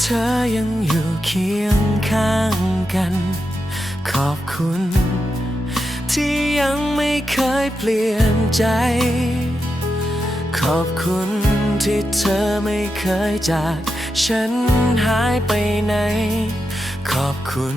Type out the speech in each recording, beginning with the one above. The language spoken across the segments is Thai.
เธอยังอยู่เคียงข้างกัน ขอบคุณ ที่ยังไม่เคยเปลี่ยนใจ ขอบคุณที่เธอไม่เคยจาก ฉันหายไปไหน ขอบคุณ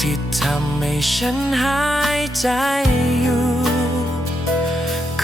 ที่ทำให้ฉันหายใจอยู่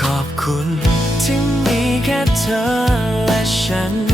ขอบคุณที่มีแค่เธอและฉัน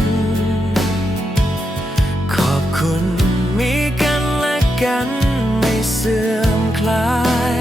สื่อมคลาย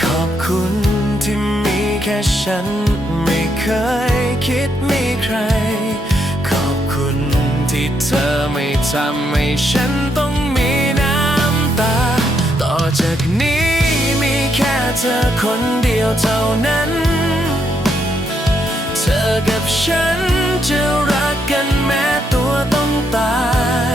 ขอบคุณที่มีแค่ฉัน ไม่เคยคิดมีใคร ขอบคุณที่เธอไม่ทำให้ฉันต้องมีน้ำตา ต่อจากนี้มีแค่เธอคนเดียวเท่านั้น เธอกับฉัน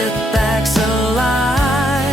จะแตกสลาย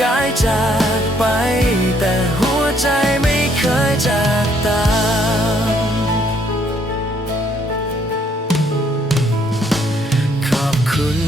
กายจากไป แต่หัวใจไม่เคยจากตามขอบคุณ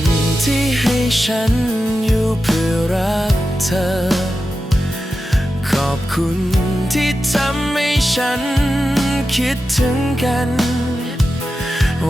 ที่ให้ฉันอยู่เพื่อรักเธอ ขอบคุณที่ทำให้ฉันคิดถึงกัน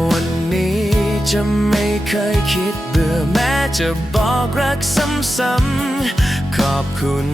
วันนี้ จะไม่เคยคิดเบื่อแม้จะบอกรักซ้ำๆ ขอบคุณ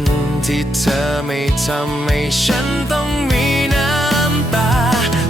ที่เธอไม่ทำให้ฉันต้องมีน้ำตา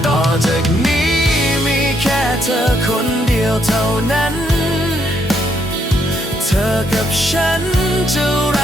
ต่อจากนี้มีแค่เธอคนเดียวเท่านั้น เธอกับฉันจะ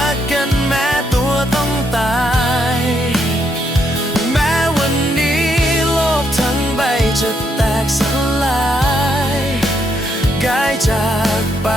จากไป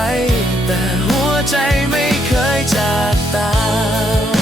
แต่หัวใจไม่เคยจากตาม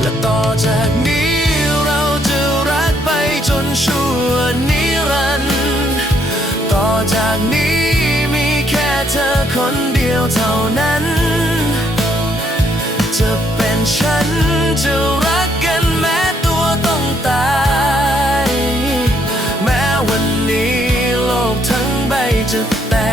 และต่อจากนี้เราจะรักไปจนชั่วนิรันดร์ต่อจากนี้มีแค่เธอคนเดียวเท่านั้น จะเป็นฉันจะ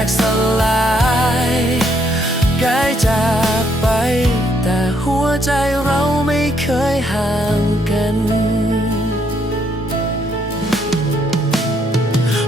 กสลายกายจากไป แต่หัวใจเราไม่เคยห่างกัน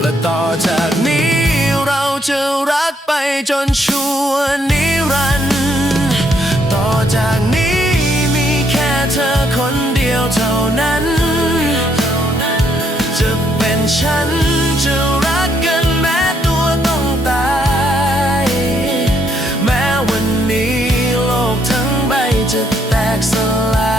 และต่อจากนี้เราจะรักไปจนชั่วนิ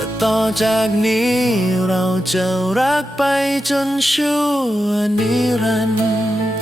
และต่อจากนี้เราจะรักไปจนชั่วนิรันดร์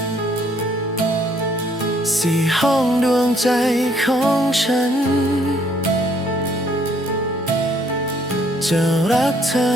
สี่ห้องดวงใจของฉัน จะรักเธอ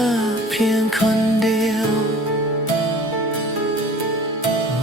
เพียงคนเดียว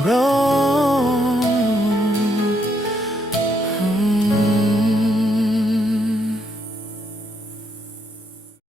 รอ